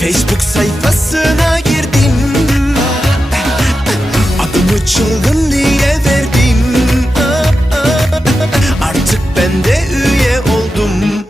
Facebook sayfasına girdim. Adımı çılgın diye verdim. Artık ben de üye oldum.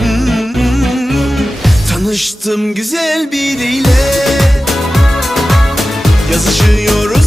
Tanıştım güzel biriyle. Yazışıyoruz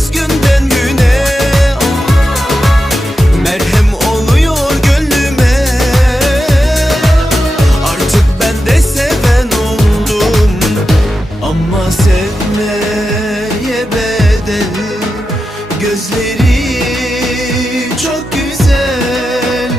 Gözleri çok güzel.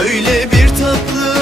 Öyle bir tatlı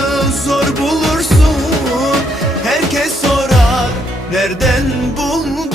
zor bulursun. Herkes sorar nereden buldun